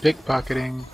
Pickpocketing.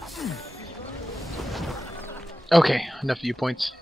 Okay, enough viewpoints.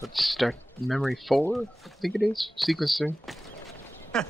Let's start memory 4, I think it is. Sequence 3.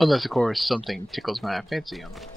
Unless, of course, something tickles my fancy on it.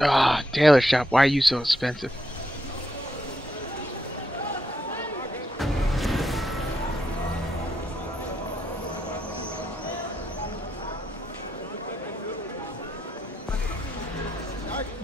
Ah, tailor shop, why are you so expensive?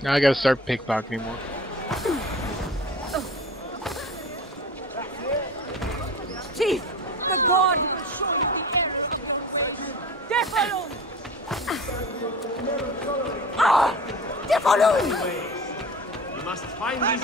Now I gotta start pickpocketing more. Chief, the god will show you the end. Defalon! Ah! Defalon! We must find these.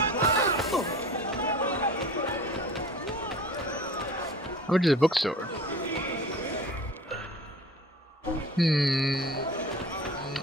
How much is a bookstore? Hmm.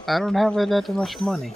I don't have that much money.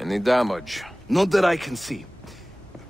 Any damage? Not that I can see.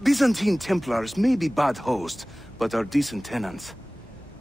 Byzantine Templars may be bad hosts, but are decent tenants.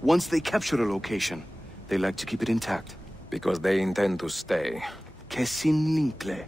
Once they capture a location, they like to keep it intact. Because they intend to stay. Kesin Linkle.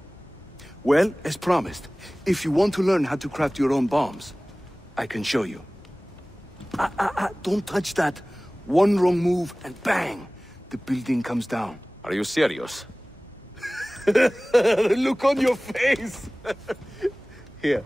Well, as promised, if you want to learn how to craft your own bombs, I can show you. Ah, ah, ah, don't touch that. One wrong move and bang! The building comes down. Are you serious? look on your face! Here,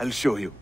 I'll show you.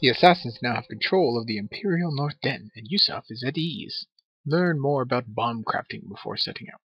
The assassins now have control of the Imperial North Den, and Yusuf is at ease. Learn more about bomb crafting before setting out.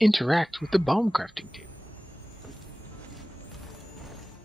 Interact with the bomb crafting team.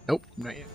Nope, not yet.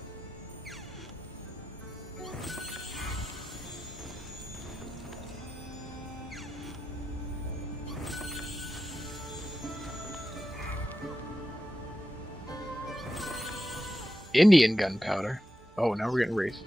Indian gunpowder. Oh, now we're getting racist.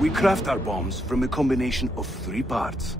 We craft our bombs from a combination of three parts.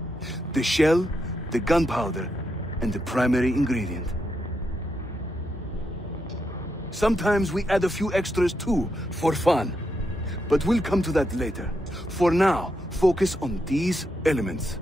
The shell, the gunpowder, and the primary ingredient. Sometimes we add a few extras too, for fun. But we'll come to that later. For now, focus on these elements.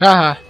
Haha!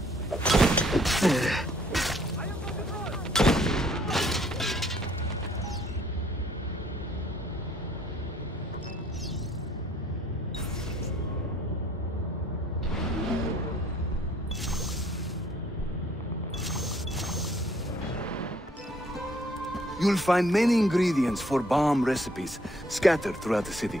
Find many ingredients for bomb recipes scattered throughout the city.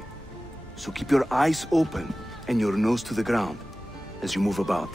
So keep your eyes open and your nose to the ground as you move about.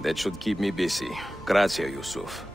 That should keep me busy. Grazie, Yusuf.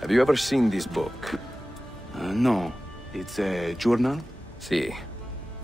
Have you ever seen this book? Uh, no. It's a journal? See.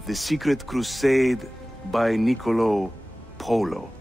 The Secret Crusade by Niccolo Polo.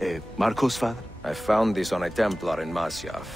Uh, Marco's father? I found this on a Templar in Masyaf.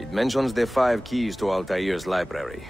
It mentions the five keys to Altair's library.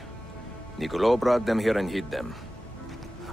Niccolo brought them here and hid them.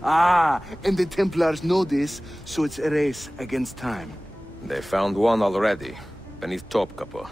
Ah, and the Templars know this, so it's a race against time. They found one already, beneath Topkapi.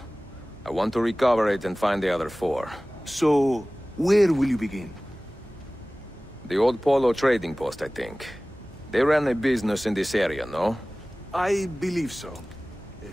I want to recover it and find the other four. So, where will you begin? The old Polo trading post, I think. They ran a business in this area, no? I believe so.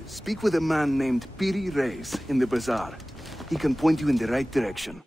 Speak with a man named Piri Reis in the bazaar. He can point you in the right direction.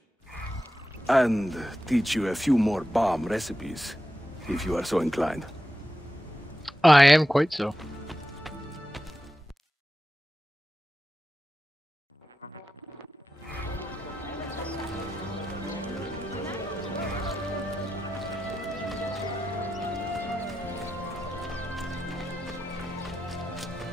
And teach you a few more bomb recipes, if you are so inclined. I am quite so.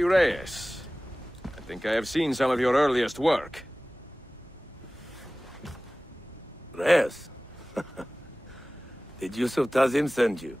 Reis. I think I have seen some of your earliest work. Reis? Did Yusuf Tazim send you?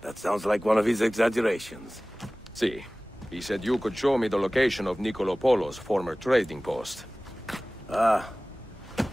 That sounds like one of his exaggerations. See, he said you could show me the location of Niccolo Polo's former trading post. Ah,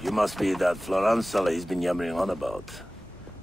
you must be that Floranzala he's been yammering on about.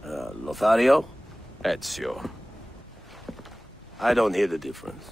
Uh, Lothario? Ezio. I don't hear the difference.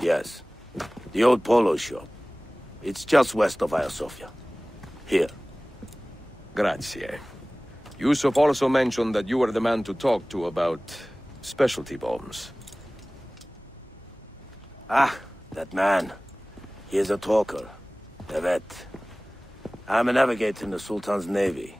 Yes, the old polo shop. It's just west of Hagia Sophia. Here. Grazie. Yusuf also mentioned that you were the man to talk to about specialty bombs. Ah, that man. He is a talker. A vet. I'm a navigator in the Sultan's navy.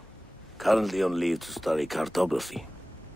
Currently on leave to study cartography.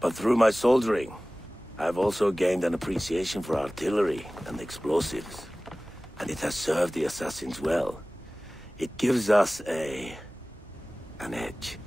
But through my soldiering, I've also gained an appreciation for artillery and explosives. And it has served the assassins well. It gives us a... an edge.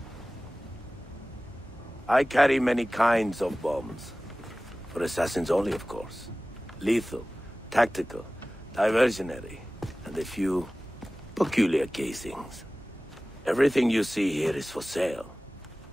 I carry many kinds of bombs. For assassins only, of course. Lethal, tactical, diversionary, and a few peculiar casings. Everything you see here is for sale.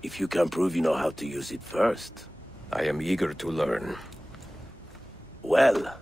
If you can prove you know how to use it first. I am eager to learn. Well,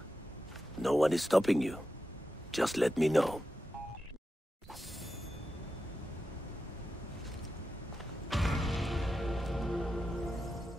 no one is stopping you. Just let me know.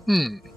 Hmm.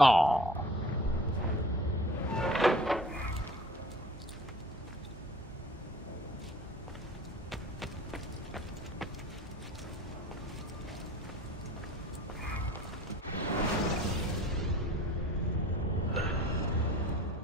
Aw.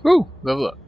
Ooh, level up.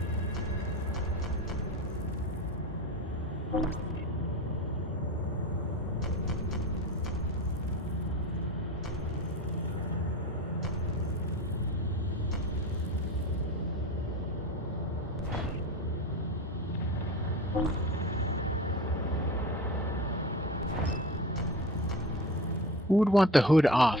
Want the hood off?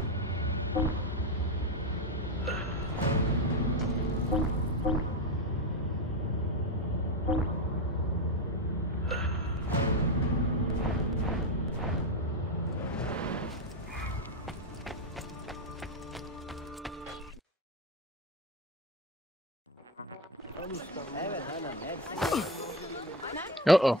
Uh oh.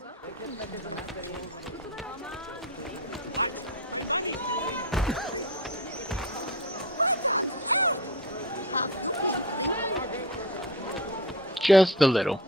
Just a little.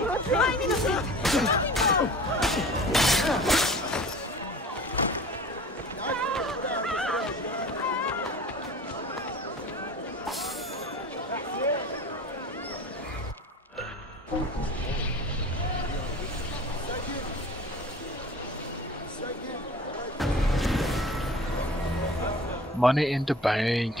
Money in the bank.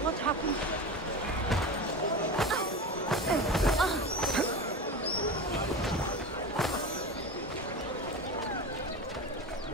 What happened?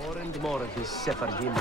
More and more of these Sephardim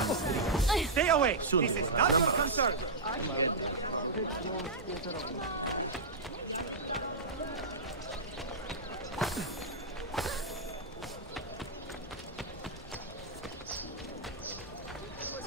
Stay away! This is not your concern!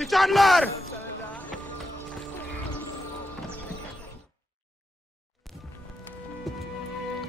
Si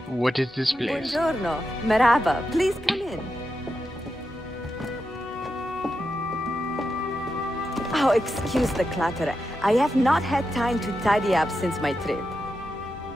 What is this place? Buongiorno. Merhaba. Please come in. Oh, excuse the clutter. I have not had time to tidy up since my trip.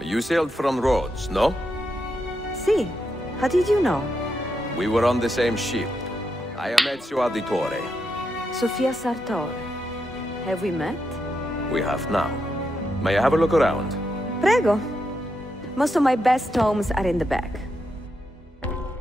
You sailed from Rhodes, no? See, how did you know? We were on the same ship. I am Ezio Auditore. Sofia Sartor. Have we met? We have now. May I have a look around? Prego. Most of my best tomes are in the back.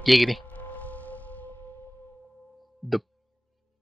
Giggity. The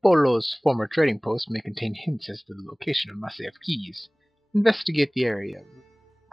Polo's former trading post may contain hints as to the location of Masyaf keys. Investigate the area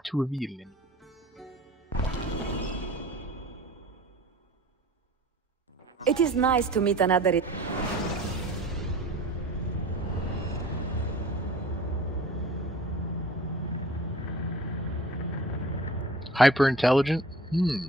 to reveal any. It is nice to meet another. Hyper intelligent? Hmm.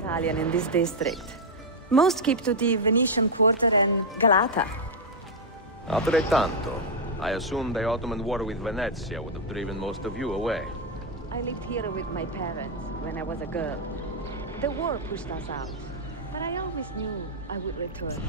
Italian in this district. Most keep to the Venetian Quarter and Galata. Altrettanto. I assume the Ottoman war with Venezia would have driven most of you away. I lived here with my parents when I was a girl. The war pushed us out, but I always knew I would return.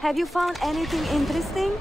Have you found anything interesting?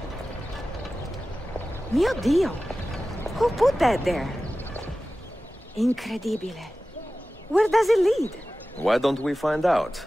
Mio Dio! Who put that there? Incredibile. Where does it lead? Why don't we find out?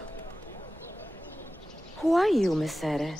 Who are you, Messere?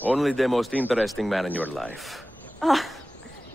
Only the most interesting man in your life. Ah,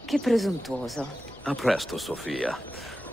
che presuntuoso. A presto, Sofia.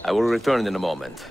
I will return in a moment.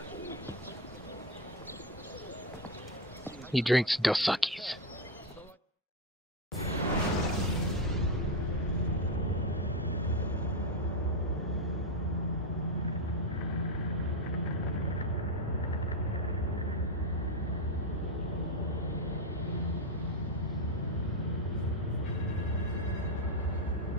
He drinks Dos Equis.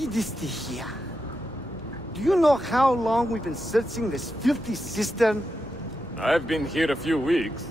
Stupidity here. Do you know how long we've been searching this filthy cistern? I've been here a few weeks.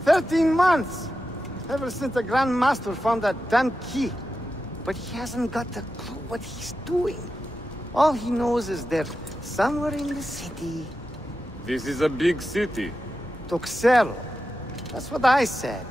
Thirteen months! Ever since the Grand Master found that damn key. But he hasn't got a clue what he's doing. All he knows is they're somewhere in the city. This is a big city. Toxero. That's what I said.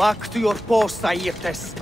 Back to your post, Aietes.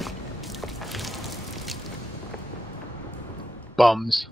Bums.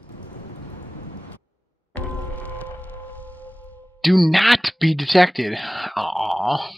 Do not be detected. Aww.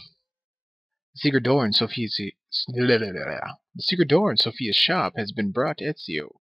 The secret door in Sophia's the secret door in Sophia's shop has been brought to Ezio.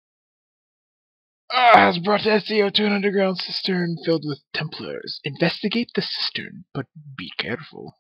Ah, has brought Ezio to an underground cistern filled with Templars. Investigate the cistern, but be careful.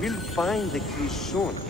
We'll find the key soon.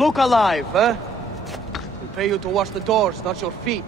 Look alive, eh? huh? We'll pay you to wash the doors, not your feet.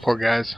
Poor guys.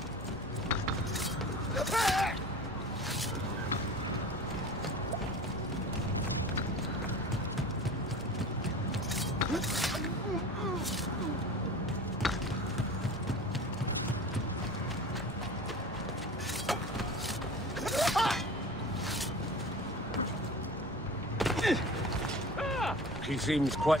He seems quite...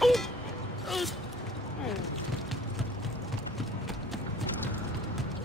Oh!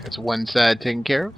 That's one side taken care of.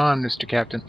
Come on, Mr. Captain.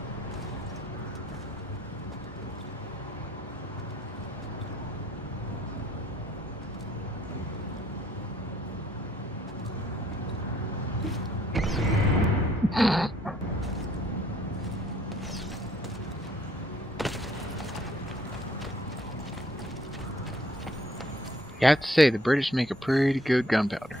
You have to say, the British make a pretty good gunpowder.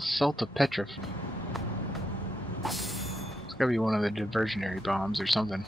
The hell is It's gotta be one of the diversionary bombs or something.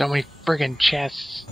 So many friggin' chests.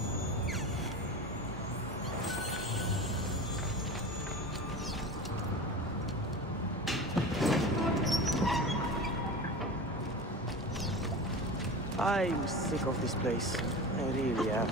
I'm sick of this place. I really am.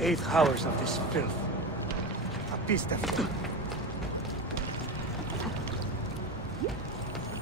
Eight hours of this filth. A piece of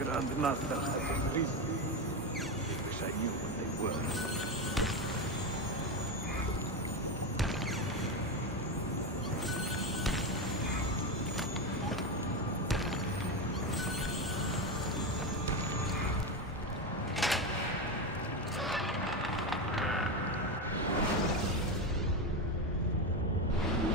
Grandmaster has reason.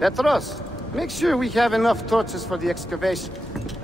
Petros, make sure we have enough torches for the excavation.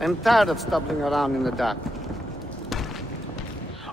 I'm tired of stumbling around in the dark.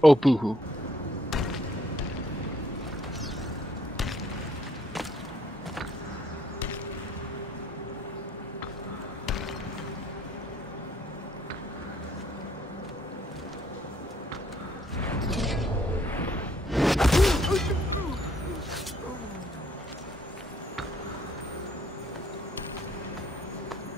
Oh, boohoo.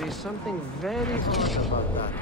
There is something very odd about that.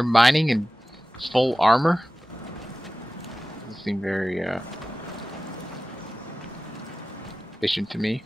They're mining in full armor? Doesn't seem very, uh, efficient to me.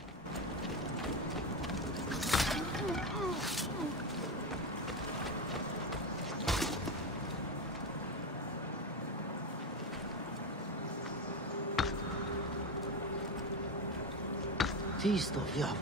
Diavolo.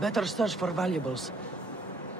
Better search for valuables.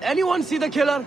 Anyone see the killer?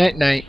Night night.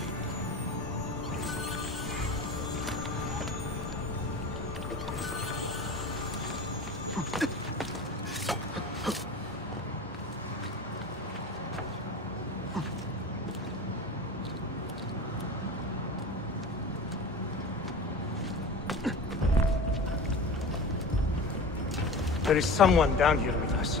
There is someone down here with us.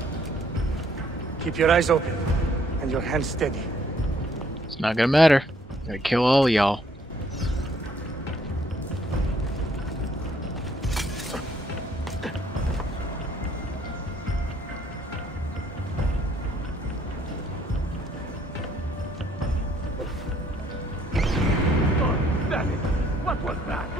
Keep your eyes open and your hands steady. It's not gonna matter. Gonna kill all y'all.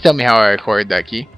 Please tell me how I acquired that key.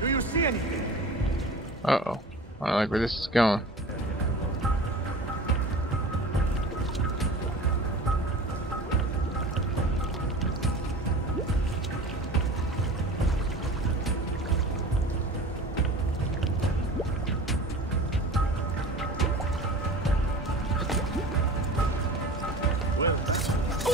Do you see anything? Uh oh. I don't like where this is going.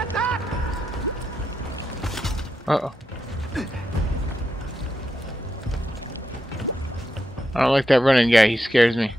Attack! Uh oh. I don't like that running guy, he scares me.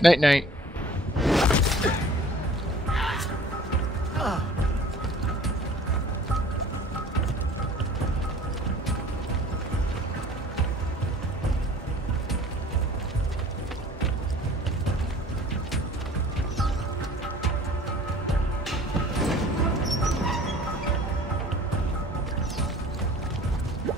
Night night.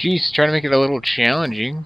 Jeez, trying to make it a little challenging.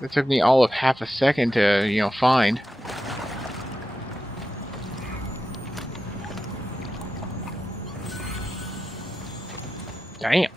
That took me all of half a second to, you know, find. Damn.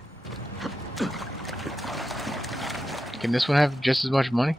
Can this one have just as much money?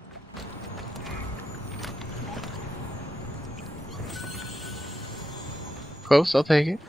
Close, I'll take it.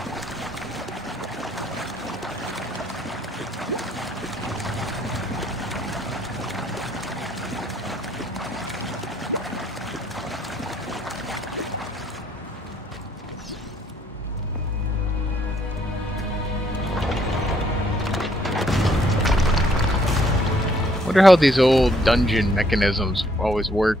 Wonder how these old dungeon mechanisms always work.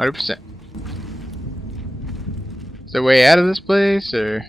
100%. Is there a way out of this place, or...?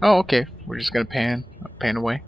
Oh, okay. We're just gonna pan, pan away.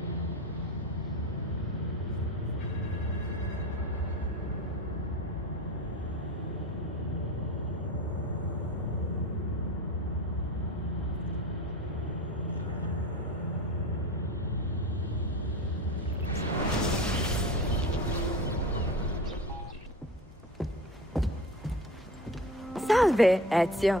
Ezio.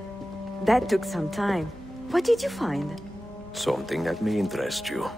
That took some time. What did you find? Something that may interest you.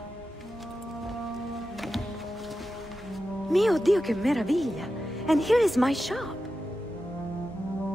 Mio Dio, che meraviglia! And here is my shop.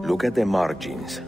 Look at the margins.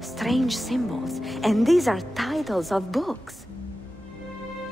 Strange symbols. And these are titles of books.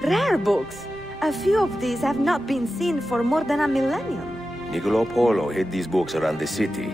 Rare books. A few of these have not been seen for more than a millennium. Niccolo Polo hid these books around the city.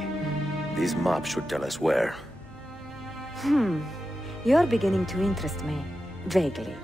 These maps should tell us where. Hmm. You're beginning to interest me. Vaguely.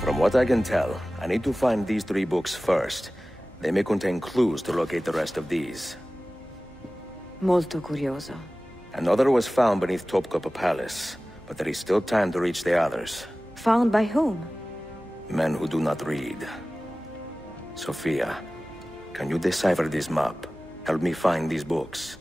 From what I can tell, I need to find these three books first. They may contain clues to locate the rest of these. Molto curioso. Another was found beneath Topkapi Palace, but there is still time to reach the others. Found by whom? Men who do not read. Sofia, can you decipher this map? Help me find these books.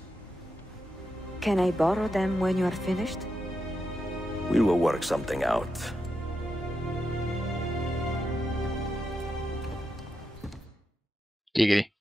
Can I borrow them when you are finished? We will work something out. Giggity.